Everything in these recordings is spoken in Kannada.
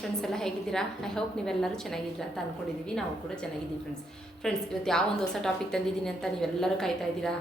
ಫ್ರೆಂಡ್ಸ್ ಎಲ್ಲ ಹೇಗಿದ್ದೀರಾ? ಐ ಹೋಪ್ ನೀವೆಲ್ಲರೂ ಚೆನ್ನಾಗಿದ್ದೀರಾ ಅಂತ ಅಂದ್ಕೊಂಡಿದ್ದೀವಿ ನಾವು ಕೂಡ ಚೆನ್ನಾಗಿದ್ದೀವಿ ಫ್ರೆಂಡ್ಸ್ ಫ್ರೆಂಡ್ಸ್ ಇವತ್ತು ಯಾವ ಒಂದು ಹೊಸ ಟಾಪಿಕ್ ತಂದಿದ್ದೀನಿ ಅಂತ ನೀವೆಲ್ಲರೂ ಕಾಯ್ತಾ ಇದ್ದೀರಾ?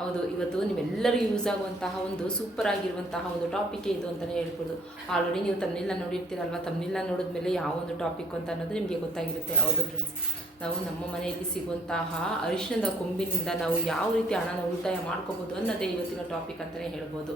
ಹೌದು, ಇವತ್ತು ನೀವೆಲ್ಲರೂ ಯೂಸ್ ಆಗುವಂತಹ ಒಂದು ಸೂಪರ್ ಆಗಿರುವಂತಹ ಒಂದು ಟಾಪಿಕ್ ಇದು ಅಂತಲೇ ಹೇಳ್ಬೋದು. ಆಲ್ರೆಡಿ ನೀವು ತಮ್ಮನೆಲ್ಲ ನೋಡಿರ್ತೀರಲ್ವ? ತಮ್ಮನೆಲ್ಲ ನೋಡಿದ್ಮೇಲೆ ಯಾವ ಒಂದು ಟಾಪಿಕ್ ಅಂತ ಅನ್ನೋದು ನಿಮಗೆ ಗೊತ್ತಾಗಿರುತ್ತೆ. ಹೌದು ಫ್ರೆಂಡ್ಸ್ ನಾವು ನಮ್ಮ ಮನೆಯಲ್ಲಿ ಸಿಗುವಂತಹ ಅರಿಶಿಣದ ಕೊಂಬಿನಿಂದ ನಾವು ಯಾವ ರೀತಿ ಹಣನ ಉಳಿತಾಯ ಮಾಡ್ಕೋಬೋದು ಅನ್ನೋದೇ ಇವತ್ತಿನ ಟಾಪಿಕ್ ಅಂತಲೇ ಹೇಳ್ಬೋದು.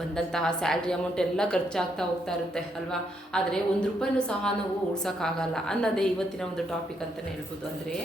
ಬಂದಂತಹ ಸ್ಯಾಲ್ರಿ ಅಮೌಂಟ್ ಎಲ್ಲ ಖರ್ಚಾಗ್ತಾ ಹೋಗ್ತಾ ಇರುತ್ತೆ, ಅಲ್ವಾ? ಆದರೆ ಒಂದು ರೂಪಾಯಿನೂ ಸಹ ನಾವು ಉಳ್ಸೋಕ್ಕಾಗಲ್ಲ ಅನ್ನೋದೇ ಇವತ್ತಿನ ಒಂದು ಟಾಪಿಕ್ ಅಂತಲೇ ಹೇಳ್ಬೋದು. ಅಂದರೆ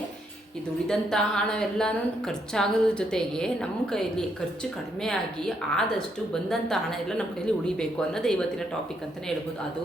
ಈ ದುಡಿದಂತಹ ಹಣವೆಲ್ಲನೂ ಖರ್ಚಾಗೋದ್ರ ಜೊತೆಗೆ ನಮ್ಮ ಕೈಯಲ್ಲಿ ಖರ್ಚು ಕಡಿಮೆ ಆಗಿ ಆದಷ್ಟು ಬಂದಂಥ ಹಣ ಎಲ್ಲ ನಮ್ಮ ಕೈಯಲ್ಲಿ ಉಳಿಬೇಕು ಅನ್ನೋದೇ ಇವತ್ತಿನ ಟಾಪಿಕ್ ಅಂತಲೇ ಹೇಳ್ಬೋದು. ಅದು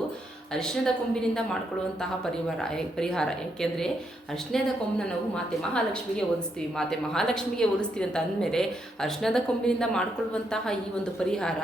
ಅರಿಶಿಣದ ಕೊಂಬಿನಿಂದ ಮಾಡ್ಕೊಳ್ಳುವಂತಹ ಪರಿವಾರ ಪರಿಹಾರ. ಯಾಕೆಂದರೆ ಅರಿಶಿಣದ ಕೊಂಬನ್ನ ನಾವು ಮಾತೆ ಮಹಾಲಕ್ಷ್ಮಿಗೆ ಓದಿಸ್ತೀವಿ ಮಾತೆ ಮಹಾಲಕ್ಷ್ಮಿಗೆ ಓದಿಸ್ತೀವಿ ಅಂತ ಅಂದಮೇಲೆ ಅರಿಶಿಣದ ಕೊಂಬಿನಿಂದ ಮಾಡ್ಕೊಳ್ಳುವಂತಹ ಈ ಒಂದು ಪರಿಹಾರ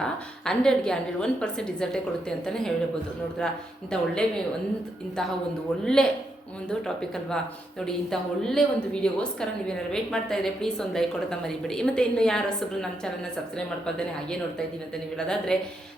ಹಂಡ್ರೆಡ್ಗೆ ಹಂಡ್ರೆಡ್ ಒನ್ ಪರ್ಸೆಂಟ್ ರಿಸಲ್ಟೇ ಕೊಡುತ್ತೆ ಅಂತಲೇ ಹೇಳ್ಬೋದು. ನೋಡಿದ್ರ? ಇಂಥ ಒಳ್ಳೆ ಒಂದು, ಇಂತಹ ಒಂದು ಒಳ್ಳೆ ಒಂದು ಟಾಪಿಕ್ ಅಲ್ವಾ? ನೋಡಿ, ಇಂಥ ಒಳ್ಳೆ ಒಂದು ವಿಡಿಯೋಗೋಸ್ಕರ ನೀವೇನಾದ್ರು ವೇಟ್ ಮಾಡ್ತಾ ಇದ್ರೆ ಪ್ಲೀಸ್ ಒಂದು ಲೈಕ್ ಕೊಡೋದ ಮರಿಬೇಡಿ. ಮತ್ತು ಇನ್ನು ಯಾರು ಹೊಸಬ್ರು ನಮ್ಮ ಚಾನಲ್ನ ಸಬ್ಸ್ಕ್ರೈಬ್ ಮಾಡ್ಕೊಳ್ತಾನೆ ಹಾಗೆ ನೋಡ್ತಾ ಇದ್ದೀನಿ ಅಂತ ನೀವು ಹೇಳೋದಾದರೆ,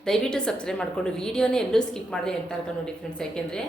ದಯವಿಟ್ಟು ಸಬ್ಸ್ಕ್ರೈಬ್ ಮಾಡಿಕೊಂಡು ವೀಡಿಯೋನೇ ಎಲ್ಲೂ ಸ್ಕಿಪ್ ಮಾಡದೆ ಎಂತ ನೋಡಿ ಫ್ರೆಂಡ್ಸ್ ಯಾಕೆಂದರೆ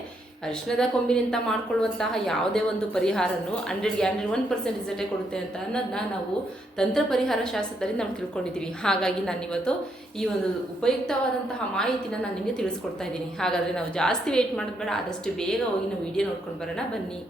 ಅರಿಶಿಣದ ಕೊಂಬಿನಿಂದ ಮಾಡ್ಕೊಳ್ಳುವಂತಹ ಯಾವುದೇ ಒಂದು ಪರಿಹಾರನು ಹಂಡ್ರೆಡ್ಗೆ ಹಂಡ್ರೆಡ್ ಒನ್ ಪರ್ಸೆಂಟ್ ರಿಸಲ್ಟೇ ಕೊಡುತ್ತೆ ಅಂತ ಅನ್ನೋದನ್ನ ನಾವು ತಂತ್ರ ಪರಿಹಾರ ಶಾಸ್ತ್ರದಲ್ಲಿ ನಾವು ತಿಳ್ಕೊಂಡಿದ್ದೀವಿ. ಹಾಗಾಗಿ ನಾನು ಇವತ್ತು ಈ ಒಂದು ಉಪಯುಕ್ತವಾದಂತಹ ಮಾಹಿತಿನ ನಾನು ನಿಮಗೆ ತಿಳಿಸ್ಕೊಡ್ತಾ ಇದ್ದೀನಿ. ಹಾಗಾದರೆ ನಾವು ಜಾಸ್ತಿ ವೆಯ್ಟ್ ಮಾಡೋದು ಬೇಡ, ಆದಷ್ಟು ಬೇಗ ಹೋಗಿ ನಾವು ವಿಡಿಯೋ ನೋಡ್ಕೊಂಡು ಬರೋಣ. ಬನ್ನಿ.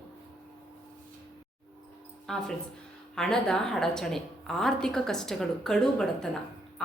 ಹಾಂ ಫ್ರೆಂಡ್ಸ್ ಹಣದ ಅಡಚಣೆ, ಆರ್ಥಿಕ ಕಷ್ಟಗಳು, ಕಡು ಬಡತನ.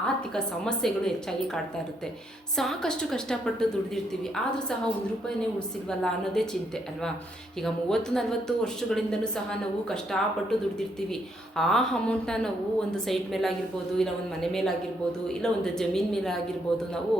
ಆರ್ಥಿಕ ಸಮಸ್ಯೆಗಳು ಹೆಚ್ಚಾಗಿ ಕಾಡ್ತಾ ಇರುತ್ತೆ. ಸಾಕಷ್ಟು ಕಷ್ಟಪಟ್ಟು ದುಡ್ದಿರ್ತೀವಿ, ಆದರೂ ಸಹ ಒಂದು ರೂಪಾಯಿನೇ ಉಳಿಸಿಲ್ವಲ್ಲ ಅನ್ನೋದೇ ಚಿಂತೆ, ಅಲ್ವಾ? ಈಗ ಮೂವತ್ತು, ನಲವತ್ತು ವರ್ಷಗಳಿಂದನೂ ಸಹ ನಾವು ಕಷ್ಟಪಟ್ಟು ದುಡ್ದಿರ್ತೀವಿ. ಆ ಅಮೌಂಟ್ನ ನಾವು ಒಂದು ಸೈಟ್ ಮೇಲಾಗಿರ್ಬೋದು, ಇಲ್ಲ ಒಂದು ಮನೆ ಮೇಲಾಗಿರ್ಬೋದು, ಇಲ್ಲ ಒಂದು ಜಮೀನ್ ಮೇಲೆ ಆಗಿರ್ಬೋದು ನಾವು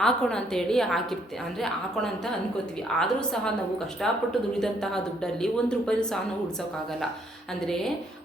ಹಾಕೋಣ ಅಂತೇಳಿ ಹಾಕಿರ್ತೀವಿ ಅಂದರೆ ಹಾಕೋಣ ಅಂತ ಅನ್ಕೋತೀವಿ. ಆದರೂ ಸಹ ನಾವು ಕಷ್ಟಪಟ್ಟು ದುಡಿದಂತಹ ದುಡ್ಡಲ್ಲಿ ಒಂದು ರೂಪಾಯಿನೂ ಸಹ ನಾವು ಉಳಿಸೋಕ್ಕಾಗಲ್ಲ ಅಂದರೆ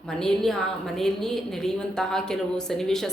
ಮನೆಯಲ್ಲಿ ಮನೆಯಲ್ಲಿ ನಡೆಯುವಂತಹ ಕೆಲವು ಸನ್ನಿವೇಶ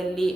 ಸಂದರ್ಭಗಳಲ್ಲಿ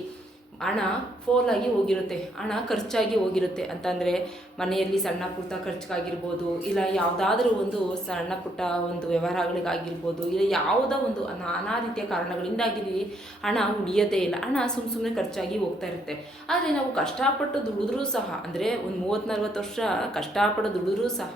ಹಣ ಫೋಲಾಗಿ ಹೋಗಿರುತ್ತೆ, ಹಣ ಖರ್ಚಾಗಿ ಹೋಗಿರುತ್ತೆ ಅಂತಂದರೆ ಮನೆಯಲ್ಲಿ ಸಣ್ಣ ಪುಟ್ಟ ಖರ್ಚಿಗಾಗಿರ್ಬೋದು, ಇಲ್ಲ ಯಾವುದಾದ್ರೂ ಒಂದು ಸಣ್ಣ ಪುಟ್ಟ ಒಂದು ವ್ಯವಹಾರಗಳಿಗಾಗಿರ್ಬೋದು, ಇಲ್ಲ ಯಾವುದೋ ಒಂದು ನಾನಾ ರೀತಿಯ ಕಾರಣಗಳಿಂದಾಗಿ ಹಣ ಉಳಿಯೋದೇ ಇಲ್ಲ, ಹಣ ಸುಮ್ಮ ಸುಮ್ಮನೆ ಖರ್ಚಾಗಿ ಹೋಗ್ತಾ ಇರುತ್ತೆ. ಆದರೆ ನಾವು ಕಷ್ಟಪಟ್ಟು ದುಡಿದ್ರೂ ಸಹ, ಅಂದರೆ ಒಂದು ಮೂವತ್ತು ನಲ್ವತ್ತು ವರ್ಷ ಕಷ್ಟಪಟ್ಟು ದುಡಿದ್ರೂ ಸಹ,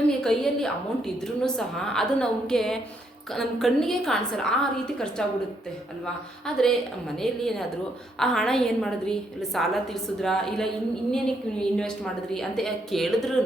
ನಮಗೆ ಕೈಯಲ್ಲಿ ಅಮೌಂಟ್ ಇದ್ರೂ ಸಹ ಅದು ನಮಗೆ ನಮ್ಮ ಕಣ್ಣಿಗೆ ಕಾಣಿಸಲ್ಲ, ಆ ರೀತಿ ಖರ್ಚಾಗ್ಬಿಡುತ್ತೆ ಅಲ್ವಾ? ಆದರೆ ಮನೆಯಲ್ಲಿ ಏನಾದರೂ, ಆ ಹಣ ಏನು ಮಾಡಿದ್ರಿ? ಇಲ್ಲ ಸಾಲ ತೀರಿಸಿದ್ರಾ? ಇಲ್ಲ ಇನ್, ಇನ್ನೇನಕ್ಕೆ ನೀವು ಇನ್ವೆಸ್ಟ್ ಮಾಡಿದ್ರಿ? ಅಂತ ಕೇಳಿದ್ರೂ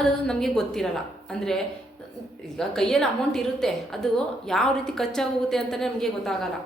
ಅದು ನಮಗೆ ಗೊತ್ತಿರಲ್ಲ. ಅಂದರೆ ಈಗ ಕೈಯಲ್ಲಿ ಅಮೌಂಟ್ ಇರುತ್ತೆ, ಅದು ಯಾವ ರೀತಿ ಖರ್ಚಾಗೋಗುತ್ತೆ ಅಂತಲೇ ನಮಗೆ ಗೊತ್ತಾಗಲ್ಲ.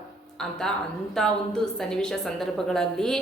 ಅಂತ ಅಂಥ ಒಂದು ಸನ್ನಿವೇಶ ಸಂದರ್ಭಗಳಲ್ಲಿ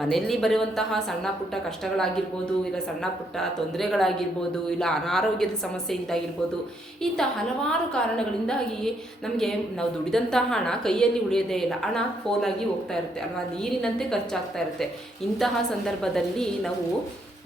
ಮನೆಯಲ್ಲಿ ಬರುವಂತಹ ಸಣ್ಣ ಪುಟ್ಟ ಕಷ್ಟಗಳಾಗಿರ್ಬೋದು, ಇಲ್ಲ ಸಣ್ಣ ಪುಟ್ಟ ತೊಂದರೆಗಳಾಗಿರ್ಬೋದು, ಇಲ್ಲ ಅನಾರೋಗ್ಯದ ಸಮಸ್ಯೆಯಿಂದಾಗಿರ್ಬೋದು ಇಂಥ ಹಲವಾರು ಕಾರಣಗಳಿಂದಾಗಿ ನಮಗೆ ನಾವು ದುಡಿದಂತಹ ಹಣ ಕೈಯಲ್ಲಿ ಉಳಿಯೋದೇ ಇಲ್ಲ. ಹಣ ಫೋಲಾಗಿ ಹೋಗ್ತಾ ಇರುತ್ತೆ, ಅಲ್ವಾ? ನೀರಿನಂತೆ ಖರ್ಚಾಗ್ತಾ ಇರುತ್ತೆ. ಇಂತಹ ಸಂದರ್ಭದಲ್ಲಿ ನಾವು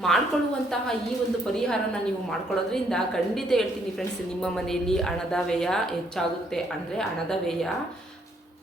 ಮಾಡ್ಕೊಳ್ಳುವಂತಹ ಈ ಒಂದು ಪರಿಹಾರನ ನೀವು ಮಾಡ್ಕೊಳ್ಳೋದ್ರಿಂದ ಖಂಡಿತ ಹೇಳ್ತೀನಿ ಫ್ರೆಂಡ್ಸ್ ನಿಮ್ಮ ಮನೆಯಲ್ಲಿ ಹಣದ ವ್ಯಯ ಹೆಚ್ಚಾಗುತ್ತೆ. ಅಂದರೆ ಹಣದ ವ್ಯಯ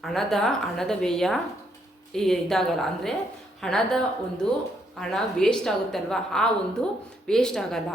ಹಣದ ಹಣದ ವ್ಯಯ ಇದಾಗಲ್ಲ. ಅಂದರೆ ಹಣದ ಒಂದು ಹಣ ವೇಸ್ಟ್ ಆಗುತ್ತೆ ಅಲ್ವಾ? ಆ ಒಂದು ವೇಸ್ಟ್ ಆಗಲ್ಲ.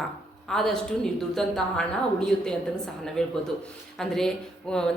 ಆದಷ್ಟು ನೀವು ದುಡ್ದಂತಹ ಹಣ ಉಳಿಯುತ್ತೆ ಅಂತಲೂ ಸಹ ನಾವು ಹೇಳ್ಬೋದು. ಅಂದರೆ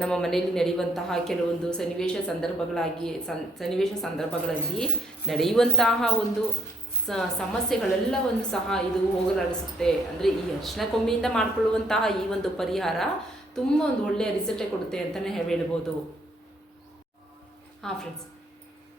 ನಮ್ಮ ಮನೆಯಲ್ಲಿ ನಡೆಯುವಂತಹ ಕೆಲವೊಂದು ಸನ್ನಿವೇಶ ಸಂದರ್ಭಗಳಾಗಿ, ಸನ್, ಸನ್ನಿವೇಶ ಸಂದರ್ಭಗಳಲ್ಲಿ ನಡೆಯುವಂತಹ ಒಂದು ಸಮಸ್ಯೆಗಳೆಲ್ಲವನ್ನು ಸಹ ಇದು ಹೋಗಲಾಡಿಸುತ್ತೆ. ಅಂದರೆ ಈ ಅರ್ಶಿನ ಕೊಂಬಿಯಿಂದ ಮಾಡಿಕೊಳ್ಳುವಂತಹ ಈ ಒಂದು ಪರಿಹಾರ ತುಂಬ ಒಂದು ಒಳ್ಳೆಯ ರಿಸಲ್ಟೇ ಕೊಡುತ್ತೆ ಅಂತಲೇ ಹೇಳ್ಬೋದು. ಹಾಂ ಫ್ರೆಂಡ್ಸ್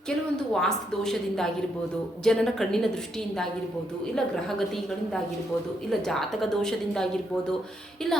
ಕೆಲವೊಂದು ವಾಸ್ತು ದೋಷದಿಂದ ಆಗಿರ್ಬೋದು ಜನರ ಕಣ್ಣಿನ ದೃಷ್ಟಿಯಿಂದ ಆಗಿರ್ಬೋದು ಇಲ್ಲ ಗ್ರಹಗತಿಗಳಿಂದ ಆಗಿರ್ಬೋದು ಇಲ್ಲ ಜಾತಕ ದೋಷದಿಂದ ಆಗಿರ್ಬೋದು ಇಲ್ಲ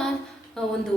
ಒಂದು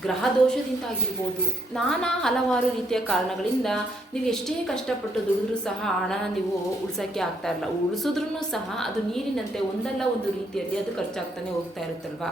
ಗ್ರಹ ದೋಷದಿಂದ ಆಗಿರ್ಬೋದು ನಾನಾ ಹಲವಾರು ರೀತಿಯ ಕಾರಣಗಳಿಂದ ನೀವು ಎಷ್ಟೇ ಕಷ್ಟಪಟ್ಟು ದುಡಿದ್ರೂ ಸಹ ಹಣ ನೀವು ಉಳಿಸೋಕ್ಕೆ ಆಗ್ತಾ ಇರಲ್ಲ. ಉಳಿಸಿದ್ರೂ ಸಹ ಅದು ನೀರಿನಂತೆ ಒಂದಲ್ಲ ಒಂದು ರೀತಿಯಲ್ಲಿ ಅದು ಖರ್ಚಾಗ್ತಾನೆ ಹೋಗ್ತಾ ಇರುತ್ತಲ್ವ?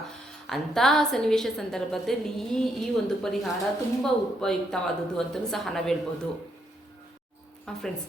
ಅಂಥ ಸನ್ನಿವೇಶ ಸಂದರ್ಭದಲ್ಲಿ ಈ ಈ ಒಂದು ಪರಿಹಾರ ತುಂಬ ಉಪಯುಕ್ತವಾದದ್ದು ಅಂತಲೂ ಸಹ ನಾವು ಹೇಳ್ಬೋದು. ಫ್ರೆಂಡ್ಸ್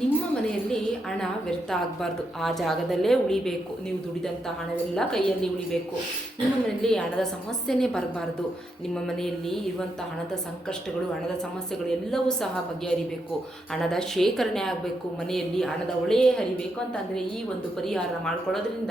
ನಿಮ್ಮ ಮನೆಯಲ್ಲಿ ಹಣ ವ್ಯರ್ಥ ಆಗಬಾರ್ದು. ಆ ಜಾಗದಲ್ಲೇ ಉಳಿಬೇಕು. ನೀವು ದುಡಿದಂಥ ಹಣವೆಲ್ಲ ಕೈಯಲ್ಲಿ ಉಳಿಬೇಕು. ನಿಮ್ಮ ಮನೆಯಲ್ಲಿ ಹಣದ ಸಮಸ್ಯೆನೇ ಬರಬಾರ್ದು. ನಿಮ್ಮ ಮನೆಯಲ್ಲಿ ಇರುವಂಥ ಹಣದ ಸಂಕಷ್ಟಗಳು, ಹಣದ ಸಮಸ್ಯೆಗಳು ಎಲ್ಲವೂ ಸಹ ಬಗೆಹರಿಬೇಕು. ಹಣದ ಶೇಖರಣೆ ಆಗಬೇಕು. ಮನೆಯಲ್ಲಿ ಹಣದ ಒಳೆಯೇ ಹರಿಬೇಕು ಅಂತಂದರೆ ಈ ಒಂದು ಪರಿಹಾರ ಮಾಡ್ಕೊಳ್ಳೋದ್ರಿಂದ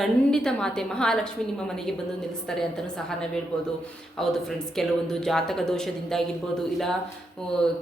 ಖಂಡಿತ ಮಾತೆ ಮಹಾಲಕ್ಷ್ಮಿ ನಿಮ್ಮ ಮನೆಗೆ ಬಂದು ನಿಲ್ಲಿಸ್ತಾರೆ ಅಂತಲೂ ಸಹ ನಾವು ಹೇಳ್ಬೋದು. ಹೌದು ಫ್ರೆಂಡ್ಸ್ ಕೆಲವೊಂದು ಜಾತಕ ದೋಷದಿಂದಾಗಿರ್ಬೋದು, ಇಲ್ಲ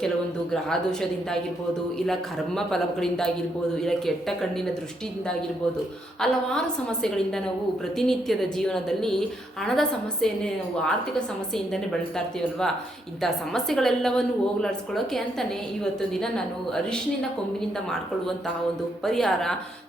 ಕೆಲವೊಂದು ಗ್ರಹ ದೋಷದಿಂದಾಗಿರ್ಬೋದು, ಇಲ್ಲ ಕರ್ಮ ಕರ್ಮ ಫಲಗಳಿಂದಾಗಿರ್ಬೋದು ಇಲ್ಲ ಕೆಟ್ಟ ಕಣ್ಣಿನ ದೃಷ್ಟಿಯಿಂದಾಗಿರ್ಬೋದು, ಹಲವಾರು ಸಮಸ್ಯೆಗಳಿಂದ ನಾವು ಪ್ರತಿನಿತ್ಯದ ಜೀವನದಲ್ಲಿ ಹಣದ ಸಮಸ್ಯೆಯನ್ನೇ ನಾವು ಆರ್ಥಿಕ ಸಮಸ್ಯೆಯಿಂದನೇ ಬಳಲ್ತಾ ಇರ್ತೀವಲ್ವಾ? ಇಂಥ ಸಮಸ್ಯೆಗಳೆಲ್ಲವನ್ನು ಹೋಗ್ಲಾಡಿಸ್ಕೊಳ್ಳೋಕೆ ಅಂತಲೇ ಇವತ್ತು ದಿನ ನಾನು ಅರಿಶಿನಿಂದ ಕೊಂಬಿನಿಂದ ಮಾಡಿಕೊಳ್ಳುವಂತಹ ಒಂದು ಪರಿಹಾರ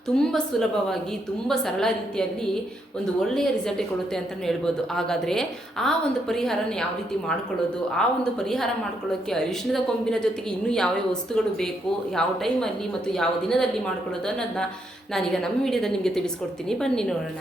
ತುಂಬ ಸುಲಭವಾಗಿ, ತುಂಬ ಸರಳ ರೀತಿಯಲ್ಲಿ ಒಂದು ಒಳ್ಳೆಯ ರಿಸಲ್ಟೇ ಕೊಡುತ್ತೆ ಅಂತಲೇ ಹೇಳ್ಬೋದು. ಹಾಗಾದರೆ ಆ ಒಂದು ಪರಿಹಾರನ ಯಾವ ರೀತಿ ಮಾಡ್ಕೊಳ್ಳೋದು, ಆ ಒಂದು ಪರಿಹಾರ ಮಾಡ್ಕೊಳ್ಳೋಕ್ಕೆ ಅರಿಶಿಣದ ಕೊಂಬಿನ ಜೊತೆಗೆ ಇನ್ನೂ ಯಾವ್ಯಾವ ವಸ್ತುಗಳು ಬೇಕು, ಯಾವ ಟೈಮಲ್ಲಿ ಮತ್ತು ಯಾವ ದಿನದಲ್ಲಿ ಮಾಡ್ಕೊಳ್ಳೋದು ಅನ್ನೋದನ್ನ ನಾನೀಗ ನಮ್ಮ ವಿಡಿಯೋದಲ್ಲಿ ನಿಮಗೆ ತಿಳಿಸ್ಕೊಡ್ತೀನಿ. ಬನ್ನಿ ನೋಡೋಣ.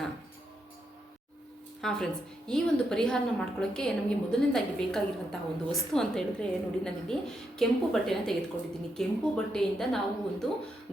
ಹಾಂ ಫ್ರೆಂಡ್ಸ್ ಈ ಒಂದು ಪರಿಹಾರನ ಮಾಡ್ಕೊಳ್ಳೋಕ್ಕೆ ನಮಗೆ ಮೊದಲನೇದಾಗಿ ಬೇಕಾಗಿರುವಂತಹ ಒಂದು ವಸ್ತು ಅಂತ ಹೇಳಿದ್ರೆ ನೋಡಿ ನಾನಿಲ್ಲಿ ಕೆಂಪು ಬಟ್ಟೆನ ತೆಗೆದುಕೊಂಡಿದ್ದೀನಿ. ಕೆಂಪು ಬಟ್ಟೆಯಿಂದ ನಾವು ಒಂದು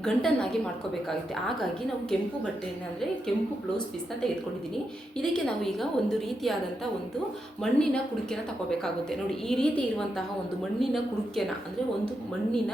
ಗಂಟನ್ನಾಗಿ ಮಾಡ್ಕೋಬೇಕಾಗುತ್ತೆ. ಹಾಗಾಗಿ ನಾವು ಕೆಂಪು ಬಟ್ಟೆನ ಅಂದರೆ ಕೆಂಪು ಬ್ಲೌಸ್ ಪೀಸ್ನ ತೆಗೆದುಕೊಂಡಿದ್ದೀನಿ. ಇದಕ್ಕೆ ನಾವು ಈಗ ಒಂದು ರೀತಿಯಾದಂಥ ಒಂದು ಮಣ್ಣಿನ ಕುಡಿಕೆನ ತಗೋಬೇಕಾಗುತ್ತೆ ನೋಡಿ, ಈ ರೀತಿ ಇರುವಂತಹ ಒಂದು ಮಣ್ಣಿನ ಕುಡುಕೆನ ಅಂದರೆ ಒಂದು ಮಣ್ಣಿನ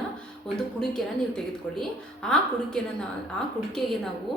ಒಂದು ಕುಡುಕೆನ ನೀವು ತೆಗೆದುಕೊಳ್ಳಿ. ಆ ಕುಡುಕೆನ ಆ ಕುಡಿಕೆಗೆ ನಾವು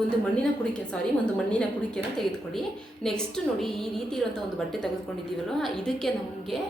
ಒಂದು ಮಣ್ಣಿನ ಕುಡಿಕೆ ಸಾರಿ ಒಂದು ಮಣ್ಣಿನ ಕುಡಿಕೆನ ತೆಗೆದುಕೊಳ್ಳಿ. ನೆಕ್ಸ್ಟ್ ನೋಡಿ, ಈ ರೀತಿ ಇರುವಂಥ ಒಂದು ಬಟ್ಟೆ ತೆಗೆದುಕೊಂಡಿದ್ದೀವಲ್ಲ ಇದಕ್ಕೆ ನಮಗೆ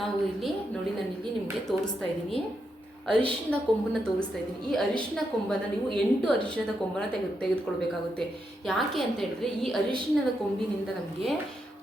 ನಾವು ಇಲ್ಲಿ ನೋಡಿ, ನಾನು ಇಲ್ಲಿ ನಿಮಗೆ ತೋರಿಸ್ತಾ ಇದ್ದೀನಿ. ಅರಿಶಿನ ಕೊಂಬನ್ನು ತೋರಿಸ್ತಾ ಇದ್ದೀನಿ. ಈ ಅರಿಶಿನ ಕೊಂಬನ್ನು ನೀವು ಎಂಟು ಅರಿಶಿನದ ಕೊಂಬನ್ನು ತೆಗೆದು, ತೆಗೆದುಕೊಳ್ಬೇಕಾಗುತ್ತೆ. ಯಾಕೆ ಅಂತ ಹೇಳಿದ್ರೆ, ಈ ಅರಿಶಿನದ ಕೊಂಬಿನಿಂದ ನಮಗೆ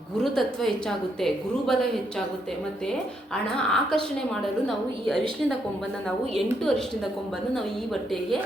ಗುರುತತ್ವ ಹೆಚ್ಚಾಗುತ್ತೆ, ಗುರುಬಲ ಹೆಚ್ಚಾಗುತ್ತೆ, ಮತ್ತು ಹಣ ಆಕರ್ಷಣೆ ಮಾಡಲು ನಾವು ಈ ಅರಿಶಿಣದ ಕೊಂಬನ್ನು ನಾವು ಎಂಟು ಅರಿಶಿಣದ ಕೊಂಬನ್ನು ನಾವು ಈ ಬಟ್ಟೆಗೆ,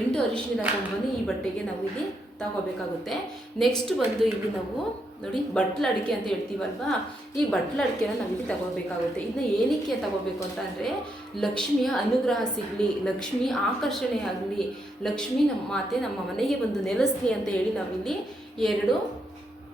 ಎಂಟು ಅರಿಶಿಣದ ಕೊಂಬನ್ನು ಈ ಬಟ್ಟೆಗೆ ನಾವು ಇಲ್ಲಿ ತಗೋಬೇಕಾಗುತ್ತೆ. ನೆಕ್ಸ್ಟ್ ಬಂದು ಇಲ್ಲಿ ನಾವು ನೋಡಿ ಬಟ್ಲ ಅಡಿಕೆ ಅಂತ ಹೇಳ್ತೀವಲ್ವಾ? ಈ ಬಟ್ಲ ಅಡಿಕೆನ ನಾವು ಇಲ್ಲಿ ತಗೋಬೇಕಾಗುತ್ತೆ. ಇದನ್ನ ಏನಕ್ಕೆ ತಗೋಬೇಕು ಅಂತ ಅಂದರೆ ಲಕ್ಷ್ಮಿಯ ಅನುಗ್ರಹ ಸಿಗಲಿ, ಲಕ್ಷ್ಮಿ ಆಕರ್ಷಣೆ ಆಗಲಿ, ಲಕ್ಷ್ಮಿ ನಮ್ಮ ಮಾತೆ ನಮ್ಮ ಮನೆಗೆ ಬಂದು ನೆಲೆಸಲಿ ಅಂತ ಹೇಳಿ ನಾವಿಲ್ಲಿ ಎರಡು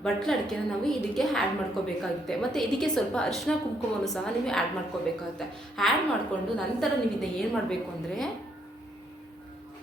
ಬಟ್ಲ ಅಡಿಕೆನ ನಾವು ಇದಕ್ಕೆ ಆ್ಯಡ್ ಮಾಡ್ಕೋಬೇಕಾಗುತ್ತೆ. ಮತ್ತು ಇದಕ್ಕೆ ಸ್ವಲ್ಪ ಅರಿಶಿನ ಕುಂಕುಮವನ್ನು ಸಹ ನೀವು ಆ್ಯಡ್ ಮಾಡ್ಕೋಬೇಕಾಗುತ್ತೆ. ಆ್ಯಡ್ ಮಾಡಿಕೊಂಡು ನಂತರ ನೀವು ಇದನ್ನ ಏನು ಮಾಡಬೇಕು ಅಂದರೆ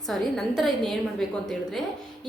ಸಾರಿ ನಂತರ ಇದನ್ನ ಏನು ಮಾಡಬೇಕು ಅಂತ ಹೇಳಿದ್ರೆ,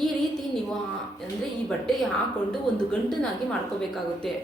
ಈ ರೀತಿ ನೀವು ಅಂದರೆ ಈ ಬಟ್ಟೆಗೆ ಹಾಕ್ಕೊಂಡು ಒಂದು ಗಂಟನಾಗಿ ಮಾಡ್ಕೋಬೇಕಾಗುತ್ತೆ.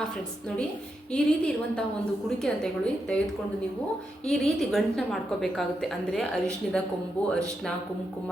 ಆ ಫ್ರೆಂಡ್ಸ್ ನೋಡಿ ಈ ರೀತಿ ಇರುವಂತಹ ಒಂದು ಕುಡಿಕೆ ತೆಗೊಳ್ಳಿ ತೆಗೆದುಕೊಂಡು ನೀವು ಈ ರೀತಿ ಗಂಟನ ಮಾಡ್ಕೋಬೇಕಾಗುತ್ತೆ. ಅಂದರೆ ಅರಿಶಿನದ ಕೊಂಬು ಅರಿಶಿನ ಕುಂಕುಮ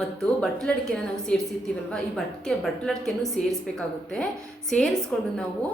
ಮತ್ತು ಬಟ್ಲಡಿಕೆನ ನಾವು ಸೇರಿಸಿರ್ತೀವಲ್ವ, ಈ ಬಟ್ಕೆ, ಬಟ್ಲಡಿಕೆನೂ ಸೇರಿಸಬೇಕಾಗುತ್ತೆ. ಸೇರಿಸ್ಕೊಂಡು ನಾವು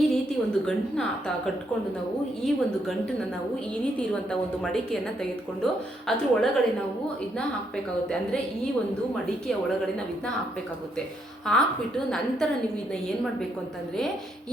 ಈ ರೀತಿ ಒಂದು ಗಂಟನ್ನ ತ ಕಟ್ಕೊಂಡು ನಾವು ಈ ಒಂದು ಗಂಟನ್ನು ನಾವು ಈ ರೀತಿ ಇರುವಂಥ ಒಂದು ಮಡಿಕೆಯನ್ನು ತೆಗೆದುಕೊಂಡು ಅದ್ರ ಒಳಗಡೆ ನಾವು ಇದನ್ನ ಹಾಕಬೇಕಾಗುತ್ತೆ. ಅಂದರೆ ಈ ಒಂದು ಮಡಿಕೆಯ ಒಳಗಡೆ ನಾವು ಇದನ್ನ ಹಾಕಬೇಕಾಗುತ್ತೆ. ಹಾಕ್ಬಿಟ್ಟು ನಂತರ ನೀವು ಇದನ್ನ ಏನು ಮಾಡಬೇಕು ಅಂತಂದರೆ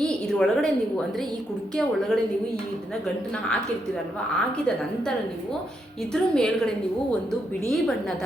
ಈ ಇದ್ರ ಒಳಗಡೆ ನೀವು ಅಂದರೆ ಈ ಕುಡಿಕೆಯ ಒಳಗಡೆ ನೀವು ಈ ಇದನ್ನ ಗಂಟನ್ನ ಹಾಕಿರ್ತೀರಲ್ವ? ಹಾಕಿದ ನಂತರ ನೀವು ಇದ್ರ ಮೇಲ್ಗಡೆ ನೀವು ಒಂದು ಬಿಳಿ ಬಣ್ಣದ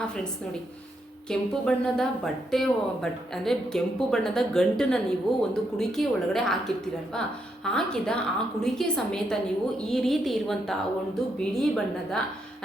ಆ ಫ್ರೆಂಡ್ಸ್ ನೋಡಿ, ಕೆಂಪು ಬಣ್ಣದ ಬಟ್ಟೆ ಬಟ್, ಅಂದರೆ ಕೆಂಪು ಬಣ್ಣದ ಗಂಟನ್ನ ನೀವು ಒಂದು ಕುಡಿಕೆ ಒಳಗಡೆ ಹಾಕಿರ್ತೀರಲ್ವಾ? ಹಾಕಿದ ಆ ಕುಡಿಕೆ ಸಮೇತ ನೀವು ಈ ರೀತಿ ಇರುವಂತಹ ಒಂದು ಬಿಳಿ ಬಣ್ಣದ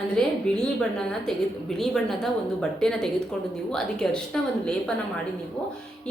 ಅಂದರೆ ಬಿಳಿ ಬಣ್ಣನ ತೆಗೆದು, ಬಿಳಿ ಬಣ್ಣದ ಒಂದು ಬಟ್ಟೆನ ತೆಗೆದುಕೊಂಡು ನೀವು ಅದಕ್ಕೆ ಅರಿಶಿನವನ್ನು ಲೇಪನ ಮಾಡಿ ನೀವು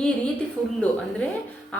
ಈ ರೀತಿ ಫುಲ್ಲು ಅಂದರೆ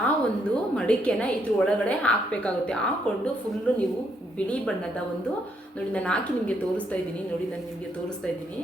ಆ ಒಂದು ಮಡಿಕೆನ ಇದ್ರ ಒಳಗಡೆ ಹಾಕಬೇಕಾಗುತ್ತೆ. ಹಾಕ್ಕೊಂಡು ಫುಲ್ಲು ನೀವು ಬಿಳಿ ಬಣ್ಣದ ಒಂದು ನೋಡಿ ನಾನು ಹಾಕಿ ನಿಮಗೆ ತೋರಿಸ್ತಾ ಇದ್ದೀನಿ. ನೋಡಿ ನಾನು ನಿಮಗೆ ತೋರಿಸ್ತಾ ಇದ್ದೀನಿ.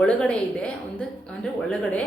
ಒಳಗಡೆ ಇದೆ ಒಂದು ಅಂದರೆ ಒಳಗಡೆ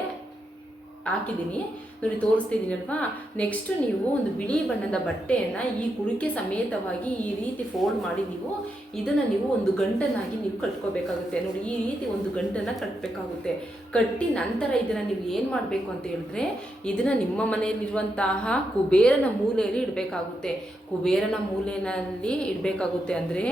ಹಾಕಿದ್ದೀನಿ. ನೋಡಿ, ತೋರಿಸ್ತಿದ್ದೀನಲ್ವಾ? ನೆಕ್ಸ್ಟ್ ನೀವು ಒಂದು ಬಿಳಿ ಬಣ್ಣದ ಬಟ್ಟೆಯನ್ನು ಈ ಕುಡಿಕೆ ಸಮೇತವಾಗಿ ಈ ರೀತಿ ಫೋಲ್ಡ್ ಮಾಡಿ ನೀವು ಇದನ್ನು ನೀವು ಒಂದು ಗಂಟನಾಗಿ ನೀವು ಕಟ್ಕೋಬೇಕಾಗುತ್ತೆ. ನೋಡಿ, ಈ ರೀತಿ ಒಂದು ಗಂಟನ್ನು ಕಟ್ಟಬೇಕಾಗುತ್ತೆ ಕಟ್ಟಿ ನಂತರ ಇದನ್ನು ನೀವು ಏನು ಮಾಡಬೇಕು ಅಂತ ಹೇಳಿದ್ರೆ, ಇದನ್ನು ನಿಮ್ಮ ಮನೆಯಲ್ಲಿರುವಂತಹ ಕುಬೇರನ ಮೂಲೆಯಲ್ಲಿ ಇಡಬೇಕಾಗುತ್ತೆ. ಕುಬೇರನ ಮೂಲೆಯಲ್ಲಿ ಇಡಬೇಕಾಗುತ್ತೆ ಅಂದರೆ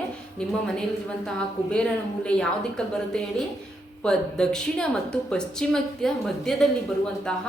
ನಿಮ್ಮ ಮನೆಯಲ್ಲಿರುವಂತಹ ಕುಬೇರನ ಮೂಲೆ ಯಾವ ದಿಕ್ಕಲ್ಲಿ ಬರುತ್ತೆ ಹೇಳಿ? ಪ ದಕ್ಷಿಣ ಮತ್ತು ಪಶ್ಚಿಮಕ್ಕೆ ಮಧ್ಯದಲ್ಲಿ ಬರುವಂತಹ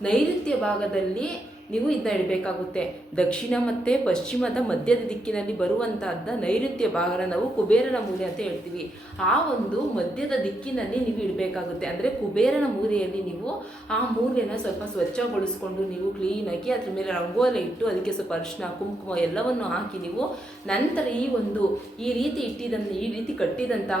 ನೈಋತ್ಯ ಭಾಗದಲ್ಲಿ ನೀವು ಇದನ್ನ ಇಡಬೇಕಾಗುತ್ತೆ ದಕ್ಷಿಣ ಮತ್ತು ಪಶ್ಚಿಮದ ಮಧ್ಯದ ದಿಕ್ಕಿನಲ್ಲಿ ಬರುವಂತಹದ್ದ ನೈಋತ್ಯ ಭಾಗನ ನಾವು ಕುಬೇರನ ಮೂಲೆ ಅಂತ ಹೇಳ್ತೀವಿ. ಆ ಒಂದು ಮಧ್ಯದ ದಿಕ್ಕಿನಲ್ಲಿ ನೀವು ಇಡಬೇಕಾಗುತ್ತೆ. ಅಂದರೆ ಕುಬೇರನ ಮೂಲೆಯಲ್ಲಿ ನೀವು ಆ ಮೂಲೆನ ಸ್ವಲ್ಪ ಸ್ವಚ್ಛಗೊಳಿಸ್ಕೊಂಡು ನೀವು ಕ್ಲೀನಾಗಿ ಅದ್ರ ಮೇಲೆ ರಂಗೋಲಿ ಇಟ್ಟು ಅದಕ್ಕೆ ಸ್ವಲ್ಪ ಅರಿಶಿನ ಕುಂಕುಮ ಎಲ್ಲವನ್ನು ಹಾಕಿ ನೀವು ನಂತರ ಈ ಒಂದು ಈ ರೀತಿ ಇಟ್ಟಿದಂತ ಈ ರೀತಿ ಕಟ್ಟಿದಂತಹ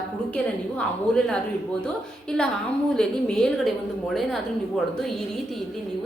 ಕುಡುಕೆನ ನೀವು ಆ ಮೂಲೆಲಾದರೂ ಇಡ್ಬೋದು. ಇಲ್ಲ ಆ ಮೂಲೆಯಲ್ಲಿ ಮೇಲ್ಗಡೆ ಒಂದು ಮೊಳೆನಾದರೂ ನೀವು ಹೊಡೆದು ಈ ರೀತಿ ಇಲ್ಲಿ ನೀವು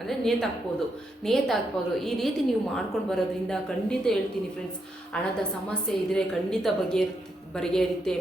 ಅಂದರೆ ನೇತಾಕ್ಬೋದು. ನೇತಾಕ್ಬೋದು ಈ ರೀತಿ ನೀವು ಮಾಡ್ಕೊಂಡು ಬರೋದ್ರಿಂದ ಖಂಡಿತ ಹೇಳ್ತೀನಿ ಫ್ರೆಂಡ್ಸ್ ಹಣದ ಸಮಸ್ಯೆ ಇದ್ದರೆ ಖಂಡಿತ ಬಗೆಹರಿ ಬಗೆಹರಿತೆ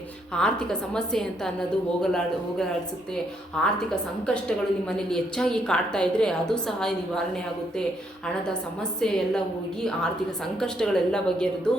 ಆರ್ಥಿಕ ಸಮಸ್ಯೆ ಅಂತ ಅನ್ನೋದು ಹೋಗಲಾಡ, ಹೋಗಲಾಡಿಸುತ್ತೆ. ಆರ್ಥಿಕ ಸಂಕಷ್ಟಗಳು ನಿಮ್ಮ ಮನೇಲಿ ಹೆಚ್ಚಾಗಿ ಕಾಡ್ತಾ ಇದ್ದರೆ ಅದು ಸಹ ನಿವಾರಣೆ ಆಗುತ್ತೆ. ಹಣದ ಸಮಸ್ಯೆ ಎಲ್ಲ ಹೋಗಿ ಆರ್ಥಿಕ ಸಂಕಷ್ಟಗಳೆಲ್ಲ ಬಗೆಹರಿದು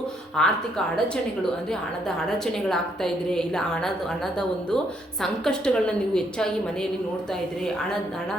ಆರ್ಥಿಕ ಅಡಚಣೆಗಳು ಅಂದರೆ ಹಣದ ಅಡಚಣೆಗಳಾಗ್ತಾ ಇದ್ದರೆ ಇಲ್ಲ ಹಣದ ಹಣದ ಒಂದು ಸಂಕಷ್ಟಗಳನ್ನ ನೀವು ಹೆಚ್ಚಾಗಿ ಮನೆಯಲ್ಲಿ ನೋಡ್ತಾ ಇದ್ದರೆ ಹಣ ಹಣ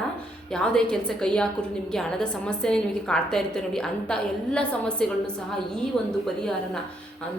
ಯಾವುದೇ ಕೆಲಸ ಕೈ ಹಾಕಿದ್ರು ನಿಮಗೆ ಹಣದ ಸಮಸ್ಯೆನೇ ನಿಮಗೆ ಕಾಡ್ತಾ ಇರುತ್ತೆ ನೋಡಿ. ಅಂಥ ಎಲ್ಲ ಸಮಸ್ಯೆಗಳನ್ನು ಸಹ ಈ ಒಂದು ಪರಿಹಾರನ,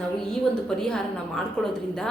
ನಾವು ಈ ಒಂದು ಪರಿಹಾರನ ಮಾಡ್ಕೊಳ್ಳೋದ್ರಿಂದ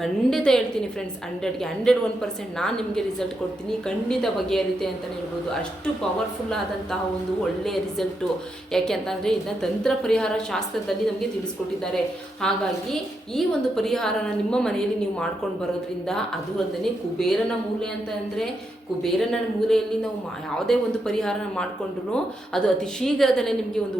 ಖಂಡಿತ ಹೇಳ್ತೀನಿ ಫ್ರೆಂಡ್ಸ್ ಹಂಡ್ರೆಡ್ಗೆ ಹಂಡ್ರೆಡ್ ಒನ್ ಪರ್ಸೆಂಟ್ ನಾನು ನಿಮಗೆ ರಿಸಲ್ಟ್ ಕೊಡ್ತೀನಿ. ಖಂಡಿತ ಬಗೆಹರಿತೆ ಅಂತಲೇ ಹೇಳ್ಬೋದು. ಅಷ್ಟು ಪವರ್ಫುಲ್ ಆದಂತಹ ಒಂದು ಒಳ್ಳೆಯ ರಿಸಲ್ಟು ಯಾಕೆ ಅಂತಂದರೆ ಇದನ್ನ ತಂತ್ರ ಪರಿಹಾರ ಶಾಸ್ತ್ರದಲ್ಲಿ ನಮಗೆ ತಿಳಿಸ್ಕೊಟ್ಟಿದ್ದಾರೆ. ಹಾಗಾಗಿ ಈ ಒಂದು ಪರಿಹಾರನ ನಿಮ್ಮ ಮನೆಯಲ್ಲಿ ನೀವು ಮಾಡ್ಕೊಂಡು ಬರೋದ್ರಿಂದ ಅದು ಅಲ್ಲದೆ ಕುಬೇರನ ಮೂಲೆ ಅಂತ ಅಂದರೆ ಕುಬೇರನ ಮೂಲೆಯಲ್ಲಿ ನಾವು ಯಾವುದೇ ಒಂದು ಪರಿಹಾರನ ಮಾಡಿಕೊಂಡ್ರು ಅದು ಅತಿ ಶೀಘ್ರದಲ್ಲೇ ನಿಮಗೆ ಒಂದು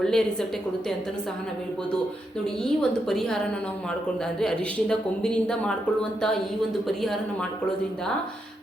ಒಳ್ಳೆಯ ರಿಸಲ್ಟೇ ಕೊಡುತ್ತೆ ಅಂತಲೂ ಸಹ ನಾವು ಹೇಳ್ಬೋದು. ನೋಡಿ, ಈ ಒಂದು ಪರಿಹಾರನ ನಾವು ಮಾಡಿಕೊಂಡು ಅಂದರೆ ಅರಿಶಿನಿಂದ ಕೊಂಬಿನಿಂದ ಮಾಡಿಕೊಳ್ಳುವಂಥ ಈ ಒಂದು ಪರಿಹಾರನ ಮಾಡ್ಕೊಳ್ಳೋದ್ರಿಂದ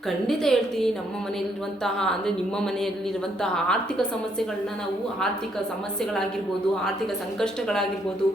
ಖಂಡಿತ ಹೇಳ್ತೀನಿ, ನಮ್ಮ ಮನೆಯಲ್ಲಿರುವಂತಹ, ಅಂದರೆ ನಿಮ್ಮ ಮನೆಯಲ್ಲಿರುವಂತಹ ಆರ್ಥಿಕ ಸಮಸ್ಯೆಗಳನ್ನ ನಾವು ಆರ್ಥಿಕ ಸಮಸ್ಯೆಗಳಾಗಿರ್ಬೋದು, ಆರ್ಥಿಕ ಸಂಕಷ್ಟಗಳಾಗಿರ್ಬೋದು,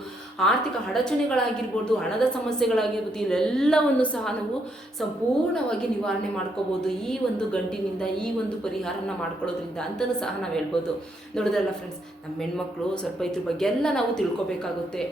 ಆರ್ಥಿಕ ಅಡಚಣೆಗಳಾಗಿರ್ಬೋದು, ಹಣದ ಸಮಸ್ಯೆಗಳಾಗಿರ್ಬೋದು ಇವೆಲ್ಲವನ್ನು ಸಹ ನಾವು ಸಂಪೂರ್ಣವಾಗಿ ನಿವಾರಣೆ ಮಾಡ್ಕೋಬೋದು ಈ ಒಂದು ಗಂಟಿನಿಂದ, ಈ ಒಂದು ಪರಿಹಾರನ ಮಾಡ್ಕೊಳ್ಳೋದ್ರಿಂದ ಅಂತಲೂ ಸಹ ನಾವು ಹೇಳ್ಬೋದು. ನೋಡಿದ್ರಲ್ಲ ಫ್ರೆಂಡ್ಸ್ ನಮ್ಮ ಹೆಣ್ಮಕ್ಳು ಸ್ವಲ್ಪ ಇದ್ರ ಬಗ್ಗೆ ಎಲ್ಲ ನಾವು ತಿಳ್ಕೊಬೇಕಾಗುತ್ತೆ.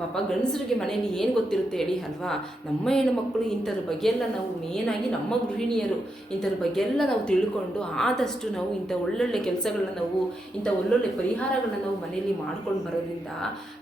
ಪಾಪ ಗಂಡಸರಿಗೆ ಮನೆಯಲ್ಲಿ ಏನು ಗೊತ್ತಿರುತ್ತೆ ಹೇಳಿ ಅಲ್ವಾ? ನಮ್ಮ ಹೆಣ್ಣುಮಕ್ಕಳು ಇಂಥದ್ರ ಬಗ್ಗೆ ಎಲ್ಲ ನಾವು ಮೇನಾಗಿ ನಮ್ಮ ಗೃಹಿಣಿಯರು ಇಂಥದ್ರ ಬಗ್ಗೆ ಎಲ್ಲ ನಾವು ತಿಳ್ಕೊಂಡು ಆದಷ್ಟು ನಾವು ಇಂಥ ಒಳ್ಳೊಳ್ಳೆ ಕೆಲಸಗಳನ್ನ ನಾವು, ಇಂಥ ಒಳ್ಳೊಳ್ಳೆ ಪರಿಹಾರಗಳನ್ನ ನಾವು ಮನೆಯಲ್ಲಿ ಮಾಡ್ಕೊಂಡು ಬರೋದ್ರಿಂದ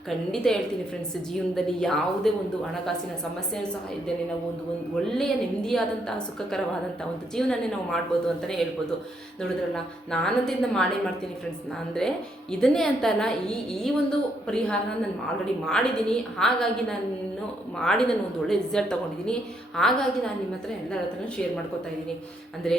ಖಂಡಿತ ಹೇಳ್ತೀನಿ ಫ್ರೆಂಡ್ಸ್ ಜೀವನದಲ್ಲಿ ಯಾವುದೇ ಒಂದು ಹಣಕಾಸಿನ ಸಮಸ್ಯೆ ಸಹ ಇದ್ದೇನೆ ನಾವು ಒಂದು ಒಂದು ಒಳ್ಳೆಯ ನೆಮ್ಮದಿಯಾದಂತಹ ಸುಖಕರವಾದಂಥ ಒಂದು ಜೀವನನೇ ನಾವು ಮಾಡ್ಬೋದು ಅಂತಲೇ ಹೇಳ್ಬೋದು. ನೋಡಿದ್ರಲ್ಲ, ನಾನಂತಿಂದ ಮಾಡೇ ಮಾಡ್ತೀನಿ ಫ್ರೆಂಡ್ಸ್ ಅಂದರೆ ಇದನ್ನೇ ಅಂತಲ್ಲ, ಈ ಈ ಒಂದು ಪರಿಹಾರನ ನಾನು ಆಲ್ರೆಡಿ ಮಾಡಿದ್ದೀನಿ. ಹಾಗಾಗಿ ನಾನು ಮಾಡಿ ನಾನು ಒಂದು ಒಳ್ಳೆ ರಿಸಲ್ಟ್ ತೊಗೊಂಡಿದ್ದೀನಿ ಹಾಗಾಗಿ ನಾನು ನಿಮ್ಮ ಹತ್ರ ಎಲ್ಲರ ಹತ್ರನೂ ಶೇರ್ ಮಾಡ್ಕೊತಾ ಇದ್ದೀನಿ. ಅಂದರೆ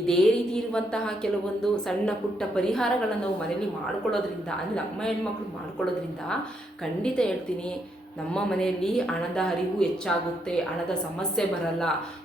ಇದೇ ರೀತಿ ಇರುವಂತಹ ಕೆಲವೊಂದು ಸಣ್ಣ ಪುಟ್ಟ ಪರಿಹಾರಗಳನ್ನು ನಾವು ಮನೇಲಿ ಮಾಡ್ಕೊಳ್ಳೋದ್ರಿಂದ ಅಂದರೆ ನಮ್ಮ ಹೆಣ್ಮಕ್ಳು ಮಾಡ್ಕೊಳ್ಳೋದ್ರಿಂದ ಖಂಡಿತ ಹೇಳ್ತೀನಿ. ನಮ್ಮ ಮನೆಯಲ್ಲಿ ಹಣದ ಹರಿವು ಹೆಚ್ಚಾಗುತ್ತೆ, ಹಣದ ಸಮಸ್ಯೆ ಬರಲ್ಲ.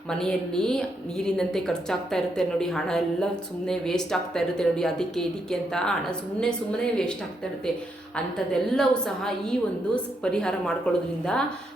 ಮನೆಯಲ್ಲಿ ನೀರಿನಂತೆ ಖರ್ಚಾಗ್ತಾ ಇರುತ್ತೆ ನೋಡಿ, ಹಣ ಎಲ್ಲ ಸುಮ್ಮನೆ ವೇಸ್ಟ್ ಆಗ್ತಾ ಇರುತ್ತೆ ನೋಡಿ, ಅದಕ್ಕೆ ಇದಕ್ಕೆ ಅಂತ ಹಣ ಸುಮ್ಮನೆ ಸುಮ್ಮನೆ ವೇಸ್ಟ್ ಆಗ್ತಾ ಇರುತ್ತೆ. ಅಂಥದ್ದೆಲ್ಲವೂ ಸಹ ಈ ಒಂದು ಪರಿಹಾರ ಮಾಡ್ಕೊಳ್ಳೋದ್ರಿಂದ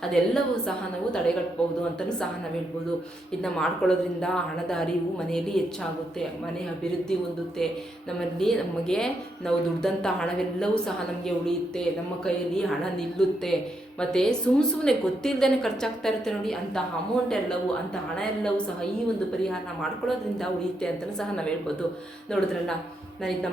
ಅದೆಲ್ಲವೂ ಸಹ ನಾವು ತಡೆಗಟ್ಬೋದು ಅಂತಲೂ ಸಹ ನಾವು ಹೇಳ್ಬೋದು. ಇದನ್ನ ಮಾಡ್ಕೊಳ್ಳೋದ್ರಿಂದ ಹಣದ ಅರಿವು ಮನೆಯಲ್ಲಿ ಹೆಚ್ಚಾಗುತ್ತೆ, ಮನೆ ಅಭಿವೃದ್ಧಿ ಹೊಂದುತ್ತೆ. ನಮ್ಮಲ್ಲಿ ನಮಗೆ ನಾವು ದುಡ್ದಂಥ ಹಣವೆಲ್ಲವೂ ಸಹ ನಮಗೆ ಉಳಿಯುತ್ತೆ. ನಮ್ಮ ಕೈಯಲ್ಲಿ ಹಣ ನಿಲ್ಲುತ್ತೆ. ಮತ್ತು ಸುಮ್ಮ ಸುಮ್ಮನೆ ಗೊತ್ತಿಲ್ಲದೇ ಖರ್ಚಾಗ್ತಾ ಇರುತ್ತೆ ನೋಡಿ, ಅಂತಹ ಅಮೌಂಟ್ ಎಲ್ಲವೂ ಅಂತ ಹಣ ಎಲ್ಲವೂ ಸಹ ಈ ಒಂದು ಪರಿಹಾರನ ಮಾಡ್ಕೊಳ್ಳೋದ್ರಿಂದ ಉಳಿಯುತ್ತೆ ಅಂತಲೂ ಸಹ ನಾವು ಹೇಳ್ಬೋದು. ನೋಡಿದ್ರಲ್ಲ, ನಾನು ಇದನ್ನ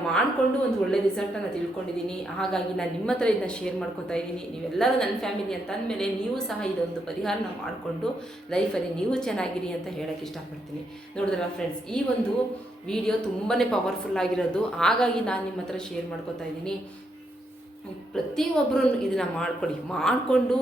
ಮಾಡಿಕೊಂಡು ಒಂದು ಒಳ್ಳೆ ರಿಸಲ್ಟನ್ನು ತಿಳ್ಕೊಂಡಿದ್ದೀನಿ ಹಾಗಾಗಿ ನಾನು ನಿಮ್ಮ ಹತ್ರ ಇದನ್ನ ಶೇರ್ ಮಾಡ್ಕೊತಾ ಇದ್ದೀನಿ. ನೀವೆಲ್ಲರೂ ನನ್ನ ಫ್ಯಾಮಿಲಿ ಅಂತ ಅಂದಮೇಲೆ ನೀವು ಸಹ ಇದೊಂದು ಪರಿಹಾರನ ಮಾಡಿಕೊಂಡು ಲೈಫಲ್ಲಿ ನೀವು ಚೆನ್ನಾಗಿರಿ ಅಂತ ಹೇಳೋಕ್ಕೆ ಇಷ್ಟಪಡ್ತೀನಿ. ನೋಡಿದ್ರಲ್ಲ ಫ್ರೆಂಡ್ಸ್ ಈ ಒಂದು ವಿಡಿಯೋ ತುಂಬಾ ಪವರ್ಫುಲ್ ಆಗಿರೋದು. ಹಾಗಾಗಿ ನಾನು ನಿಮ್ಮ ಹತ್ರ ಶೇರ್ ಮಾಡ್ಕೋತಾ ಇದ್ದೀನಿ. ಪ್ರತಿಯೊಬ್ಬರು ಇದನ್ನು ಮಾಡ್ಕೊಳ್ಳಿ. ಮಾಡಿಕೊಂಡು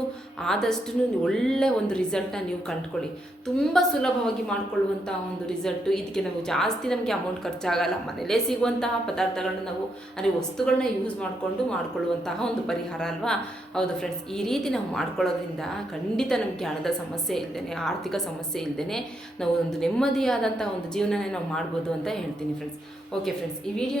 ಆದಷ್ಟು ಒಳ್ಳೆ ಒಂದು ರಿಸಲ್ಟನ್ನ ನೀವು ಕಂಡುಕೊಳ್ಳಿ. ತುಂಬ ಸುಲಭವಾಗಿ ಮಾಡಿಕೊಳ್ಳುವಂಥ ಒಂದು ರಿಸಲ್ಟು ಇದಕ್ಕೆ ನಾವು ಜಾಸ್ತಿ ನಮಗೆ ಅಮೌಂಟ್ ಖರ್ಚಾಗಲ್ಲ. ಮನೇಲೇ ಸಿಗುವಂತಹ ಪದಾರ್ಥಗಳನ್ನ ನಾವು, ಅಂದರೆ ವಸ್ತುಗಳನ್ನ ಯೂಸ್ ಮಾಡಿಕೊಂಡು ಮಾಡಿಕೊಳ್ಳುವಂತಹ ಒಂದು ಪರಿಹಾರ ಅಲ್ವಾ? ಹೌದು ಫ್ರೆಂಡ್ಸ್ ಈ ರೀತಿ ನಾವು ಮಾಡ್ಕೊಳ್ಳೋದ್ರಿಂದ ಖಂಡಿತ ನಮಗೆ ಹಣದ ಸಮಸ್ಯೆ ಇಲ್ಲದೇ ಆರ್ಥಿಕ ಸಮಸ್ಯೆ ಇಲ್ಲದೇ ನಾವು ಒಂದು ನೆಮ್ಮದಿಯಾದಂಥ ಒಂದು ಜೀವನನೇ ನಾವು ಮಾಡ್ಬೋದು ಅಂತ ಹೇಳ್ತೀನಿ ಫ್ರೆಂಡ್ಸ್ ಓಕೆ ಫ್ರೆಂಡ್ಸ್ ಈ ವಿಡಿಯೋ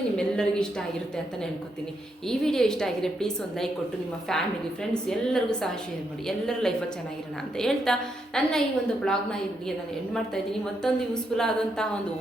ನಿಮ್ಮೆಲ್ಲರಿಗೂ ಇಷ್ಟ ಆಗಿರುತ್ತೆ ಅಂತಲೇ ಹೇಳ್ಕೊತೀನಿ ಈ ವಿಡಿಯೋ ಇಷ್ಟ ಪ್ಲೀಸ್ ಒಂದು ಲೈಕ್ ಕೊಟ್ಟು ನಿಮ್ಮ ಫ್ಯಾಮಿಲಿ ಫ್ರೆಂಡ್ಸ್ ಎಲ್ಲರಿಗೂ ಸಹ ಶೇರ್ ಮಾಡಿ, ಎಲ್ಲರ ಲೈಫಲ್ಲಿ ಚೆನ್ನಾಗಿರೋಣ ಅಂತ ಹೇಳ್ತಾ ನನ್ನ ಈ ಒಂದು ಬ್ಲಾಗ್ನ ಇಲ್ಲಿಗೆ ನಾನು ಎಂಡ್ ಮಾಡ್ತಾ ಇದ್ದೀನಿ. ಮತ್ತೊಂದು ಯೂಸ್ಫುಲ್ ಆದಂತಹ ಒಂದು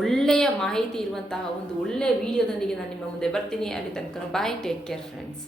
ಒಳ್ಳೆಯ ಮಾಹಿತಿ ಇರುವಂತಹ ಒಂದು ಒಳ್ಳೆಯ ವಿಡಿಯೋದೊಂದಿಗೆ ನಾನು ನಿಮ್ಮ ಮುಂದೆ ಬರ್ತೀನಿ. ಅಲ್ಲಿ ತನಕ ಬಾಯ್ ಟೇಕ್ ಕೇರ್ ಫ್ರೆಂಡ್ಸ್